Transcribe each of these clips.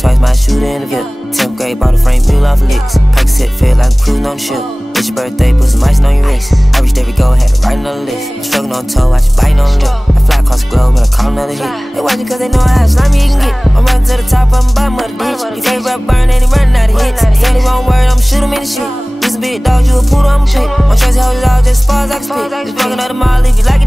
twice, my shooter in the VIP. 10th grade, bought a frame, mule off licks. Pack set, feel like I'm cruising on the ship. It's your birthday, put some ice on your wrist. I reached every goal, had to write on the list. I'm struggling on toe, watch biting on the lip. I fly across the globe and I call another hit. They watching cause they know how slimy you can get. I'm running to the top, I'm bottom of the. He take rub burn and he running out of hits. Say the wrong word, I'm shoot him in the shit. This a big dog, you a poodle, I'm a. I'm trying to hold it all just as far as I can spit. Just fucking up the mall, if you like it,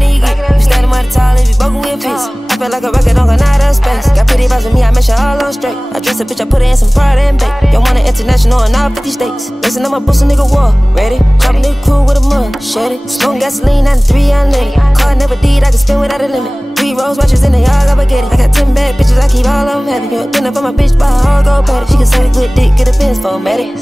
then you get. You standing by the tall, if you broken, we a fix. I feel like a got out of space. Got pretty vibes with me, I make sure all on straight. I dress a bitch, I put her in some pride and bait. You want an international in all 50 states. Listen, I'm a boost, a nigga war. Ready? Drop a nigga cool with a mud. Shed it. Smoke gasoline, and three unleaded. Car never did, I can spin without a limit. Three rose watches in the yard, I get. I got ten bad bitches, I keep all of them happy. You dinner for my bitch, buy her all go patty. She can say good dick, get a Benz for medic.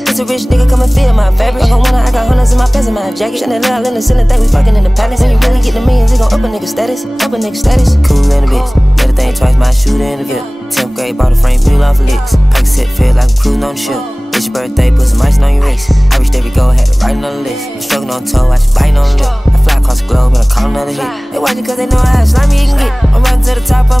It's a rich nigga, come and feel my fabric. I gon' wanna, I got hundreds in my pants and my jacket. Chanel in the ceiling, think we fucking in the palace. When you really get the millions, it gon' up a nigga status. Up a nigga status. Cool in a bitch. Better think twice, my shooter in the VIP. 10th grade, bought a frame, mule off licks. Pack set, feel like I'm cruising on the ship. It's your birthday, put some ice on your wrist. I reached every goal, had to write on the list. I'm struggling on toe, watch biting on the lip. I fly across the globe and I call another hit. They watching cause they know how slimy you can get. I'm running to the top, I'm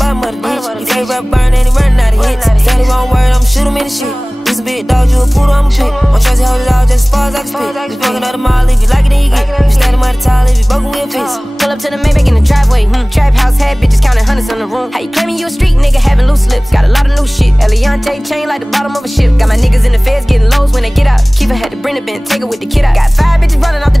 bottom of the ditch. He take rub burn and he running out of hits. Say the wrong word, I'm shoot him in the shit. This a big dog, you a poodle, I'm a pit. I'm trying to hold it all just as far as I can spit. Just fucking up the mall, if you like it, then you get. You standing by the tall, if you broken, we a fix. Up to the Maybach in the driveway. Hmm. Trap house had bitches counting hundreds on the room. How you claiming you a street nigga having loose lips? Got a lot of new shit. Eliantte chain like the bottom of a ship. Got my niggas in the feds getting lows when they get out. Kiva had to bring the bent, take her with the kid out. Got five bitches running out the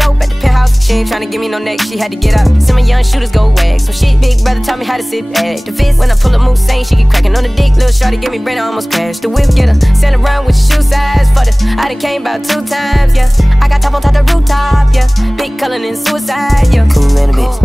dope at the penthouse. She ain't trying to give me no neck, she had to get up. Some of young shooters go wag. Some shit, big brother taught me how to sit at the fist. When I pull up moose saying she get cracking on the dick. Little shorty give me brain, I almost crashed. The whip get her, send around with shoe size for the. I done came about two times, yeah. I got top on top the rooftop, yeah. Big color and suicide, yeah. Cool a bitch.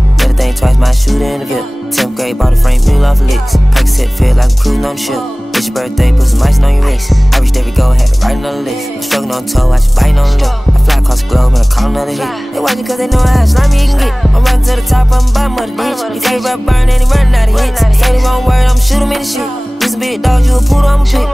Shooter in the VIP. 10th grade, bought a frame, mule off licks. Pack set, feel like I'm cruising on the ship. It's your birthday, put some ice on your wrist. I reached every goal, had to write on the list. I'm struggling on toe, watch biting on the lip. I fly across the globe and I call another hit. They watching cause they know how slimy you can get. I'm running to the top, I'm bottom of the ditch. Take rub burn and he running out of hits. Say the wrong word, I'm shooting him in the shit. This a big dog, you a poodle, I'm a pit.